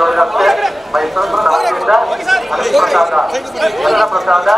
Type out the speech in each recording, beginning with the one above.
ಜೋಡಿರಸ್ತೆ ಮೈಸೂರು ತಾಲೂಕಿನಿಂದ ಪ್ರಸಾದ ಕನ್ನಡ ಪ್ರಸಾದ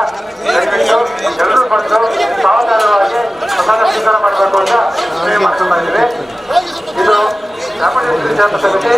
ದಯವಿಟ್ಟು ಎಲ್ಲರೂ ಬಂದು ಸಾವಧಾನವಾಗಿ ಪ್ರಸಾದ ಸ್ವೀಕಾರ ಮಾಡಬೇಕು ಅಂತ ಮನವಿ ಮಾಡ್ತಾ ಇದು ಕ್ಷೇತ್ರ ಸಮಿತಿ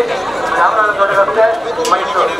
ಜೋಡಿರಸ್ತೆ ಮೈಸೂರು.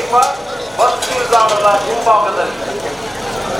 ಸಮೀಪ ಬಸ್ ನಿಲ್ದಾಣದ ಹಿಂಭಾಗದಲ್ಲಿ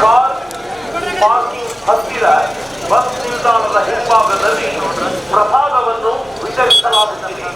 ಕಾರ್ ಪಾರ್ಕಿಂಗ್ ಹತ್ತಿರ ಬಸ್ ನಿಲ್ದಾಣದ ಹಿಂಭಾಗದಲ್ಲಿ ಪ್ರಸಾದವನ್ನು ವಿತರಿಸಲಾಗುತ್ತಿದೆ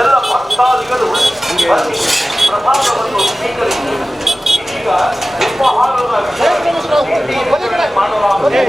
ಎಲ್ಲ ಭಕ್ತಾದಿಗಳು ಬನ್ನಿ ಪ್ರಸಾದವನ್ನು ಸ್ವೀಕರಿಸಿ ಇದೀಗ ಉಪಹಾರದ ವಿತರಣೆ ಮಾಡಲಾಗುತ್ತದೆ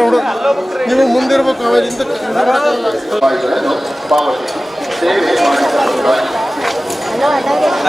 ಹುಡು ನೀವು ಮುಂದಿರ್ಬೇಕು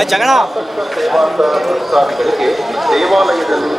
ಜಗಳ. ದೇವಾಲಯದಲ್ಲಿ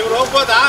ಇವ್ರು ಹೋಗ್ಬೋದಾ?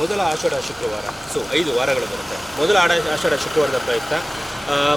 ಮೊದಲ ಆಷಾಢ ಶುಕ್ರವಾರ, ಸೊ ಐದು ವಾರಗಳು ಬರುತ್ತೆ. ಮೊದಲ ಆಷಾಢ ಶುಕ್ರವಾರದ ಪ್ರಯುಕ್ತ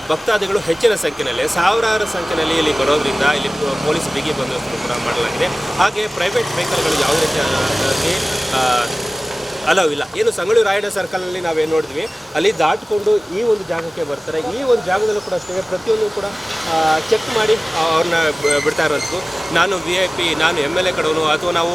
ಭಕ್ತಾದಿಗಳು ಹೆಚ್ಚಿನ ಸಂಖ್ಯೆಯಲ್ಲಿ, ಸಾವಿರಾರು ಸಂಖ್ಯೆಯಲ್ಲಿ ಇಲ್ಲಿ ಬರೋದ್ರಿಂದ ಇಲ್ಲಿ ಪೊಲೀಸ್ ಬಿಗಿ ಬಂದೋಬಸ್ತ್ ಕೂಡ ಮಾಡಲಾಗಿದೆ. ಹಾಗೆ ಪ್ರೈವೇಟ್ ವೆಹಿಕಲ್ಗಳು ಯಾವ ರೀತಿಯಾಗಿ ಅಲವ್ ಇಲ್ಲ. ಏನು ಸಂಗೊಳ್ಳಿ ರಾಯಣ್ಣ ಸರ್ಕಲಲ್ಲಿ ನಾವೇನು ನೋಡಿದ್ವಿ? ಅಲ್ಲಿ ದಾಟಿಕೊಂಡು ಈ ಒಂದು ಜಾಗಕ್ಕೆ ಬರ್ತಾರೆ. ಈ ಒಂದು ಜಾಗದಲ್ಲೂ ಕೂಡ ಅಷ್ಟೇ, ಪ್ರತಿಯೊಂದು ಕೂಡ ಚೆಕ್ ಮಾಡಿ ಅವ್ರನ್ನ ಬಿಡ್ತಾ ಇರೋದು ನಾನು ವಿ ಐ ಪಿ ನಾನು ಎಂ ಎಲ್ ಎ ಕಡೋನು, ಅಥವಾ ನಾವು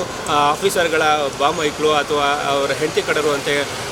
ಆಫೀಸರ್ಗಳ ಬಾಮೈಕ್ಳು ಅಥವಾ ಅವರ ಹೆಂಡತಿ ಕಡರು ಅಂತ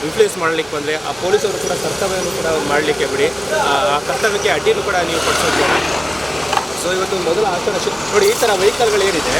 ಇನ್ಫ್ಲೂಯೆನ್ಸ್ ಮಾಡಲಿಕ್ಕೆ ಬಂದರೆ, ಆ ಪೊಲೀಸರು ಕೂಡ ಕರ್ತವ್ಯವನ್ನು ಕೂಡ ಮಾಡಲಿಕ್ಕೆ ಬಿಡಿ. ಆ ಕರ್ತವ್ಯಕ್ಕೆ ಅಡ್ಡಿನೂ ಕೂಡ ನೀವು ಪಡಿಸೋದಿಲ್ಲ ಸೊ ಇವತ್ತು ಮೊದಲ ಆಸನ ನೋಡಿ, ಈ ಥರ ವೆಹಿಕಲ್ಗಳು ಏನಿದೆ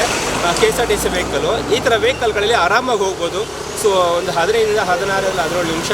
K S R T C vehicle ಈ ಥರ ವೆಹಿಕಲ್ಗಳಲ್ಲಿ ಆರಾಮಾಗಿ ಹೋಗ್ಬೋದು. ಸೊ ಒಂದು ಹದಿನೈದರಿಂದ ಹದಿನಾರರಿಂದ ಹದಿನೇಳು ನಿಮಿಷ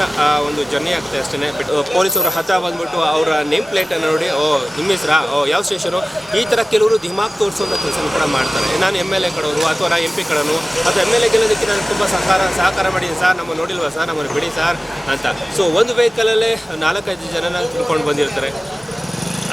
ಒಂದು ಜರ್ನಿ ಆಗ್ತದೆ ಅಷ್ಟೇ ಬಟ್ ಪೊಲೀಸರು ಹತ್ರ ಬಂದ್ಬಿಟ್ಟು ಅವರ ನೇಮ್ ಪ್ಲೇಟನ್ನು ನೋಡಿ, ಓ, ನಿಮ್ಮ ಓ, ಯಾವ ಸ್ಟೇಷನು ಈ ಥರ ಕೆಲವರು ದಿಮಾಗ್ ತೋರಿಸುವಂಥ ಕೆಲಸ ಕೂಡ ಮಾಡ್ತಾರೆ. ನಾನು ಎಂ ಎಲ್ ಎ ಕಡೋರು ಅಥವಾ ನಾನು ಎಂ ಪಿ ಕಡೋನು, ಅಥವಾ ಎಂ ಎಲ್ ಎ ಗೆಲ್ಲೋದಕ್ಕೆ ನಾನು ತುಂಬ ಸಹಕಾರ ಸಹಕಾರ ಮಾಡಿ ಸರ್ ನಮ್ಮ ನೋಡಿಲ್ವಾ, ಸರ್, ನಮ್ಮನ್ನು ಬಿಡಿ, ಸರ್, ಅಂತ. ಸೊ ಒಂದು ವೆಹಿಕಲಲ್ಲೇ ನಾಲ್ಕೈದು ಜನನ ತಿಳ್ಕೊಂಡು ಬಂದಿರ್ತಾರೆ.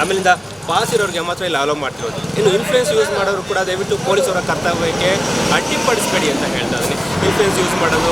ಆಮೇಲಿಂದ ಪಾಸ್ ಇರೋರಿಗೆ ಮಾತ್ರ ಇಲ್ಲಿ ಅಲೋ ಮಾಡ್ತಿರೋದು. ಇನ್ನು ಇನ್ಫ್ಲೂಯೆನ್ಸ್ ಯೂಸ್ ಮಾಡೋರು ಕೂಡ ದಯವಿಟ್ಟು ಪೊಲೀಸರ ಕರ್ತವ್ಯಕ್ಕೆ ಅಡ್ಡಿಪಡಿಸ್ಬೇಡಿ ಅಂತ ಹೇಳ್ತಾ ಇದ್ದೀನಿ. ಇನ್ಫ್ಲೂಯೆನ್ಸ್ ಯೂಸ್ ಮಾಡೋದು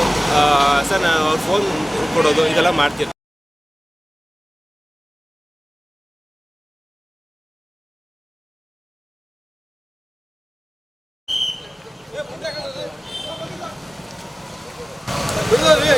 ಸರ್ ನಾ ಅವ್ರ ಫೋನ್ ಕೊಡೋದು, ಇದೆಲ್ಲ ಮಾಡ್ತಿರ್ತಾರೆ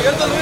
ಹೇಳ್ತಾರೆ?